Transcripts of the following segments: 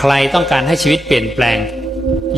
ใครต้องการให้ชีวิตเปลี่ยนแปลง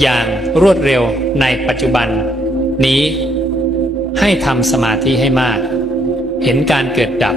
อย่างรวดเร็วในปัจจุบัน นี้ให้ทำสมาธิให้มาก เห็นการเกิดดับ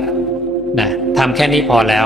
นะทำแค่นี้พอแล้ว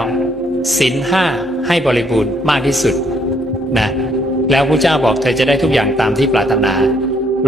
ศีลห้าให้บริบูรณ์มากที่สุดนะแล้วพระเจ้าบอกเธอจะได้ทุกอย่างตามที่ปรารถนา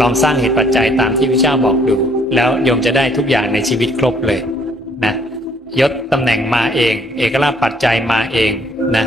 ลองสร้างเหตุปัจจัยตามที่พระเจ้าบอกดู แล้วโยมจะได้ทุกอย่างในชีวิตครบเลยนะยศตำแหน่งมาเอง เอกลาภปัจจัยมาเองนะ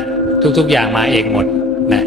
ทุก ๆ อย่างมาเองหมดนะ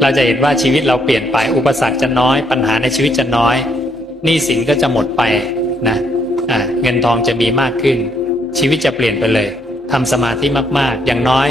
เราจะเห็นว่าชีวิตเราเปลี่ยนไปอุปสรรคจะน้อย ปัญหาในชีวิตจะน้อยหนี้สินก็จะหมดไปนะอ่าเงินทองจะมีมากขึ้น ชีวิตจะเปลี่ยนไปเลยทำสมาธิมากๆ อย่างน้อย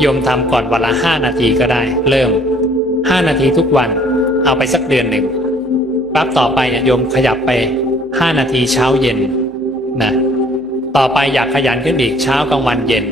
โยมทำก่อนวันละห้านาทีก็ได้ เริ่มห้านาทีทุกวันเอาไปสักเดือนหนึ่งปั๊บต่อไปเนี่ยโยมขยับไปห้านาทีเช้าเย็นนะต่อไปอยากขยันขึ้นอีกเช้ากลางวันเย็น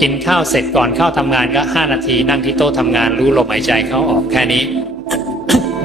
กินข้าวเสร็จก่อนเข้าทำงานก็ห้านาที นั่งที่โต๊ะทำงานรู้ลมหายใจเข้าออกแค่นี้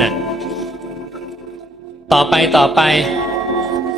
นะต่อไปต่อไป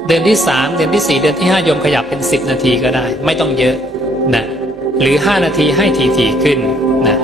เดือนที่สามเดือนที่สี่เดือนที่ห้าโยมขยับเป็นสิบนาทีก็ได้ ไม่ต้องเยอะนะหรือห้านาทีให้ถี่ๆขึ้นนะ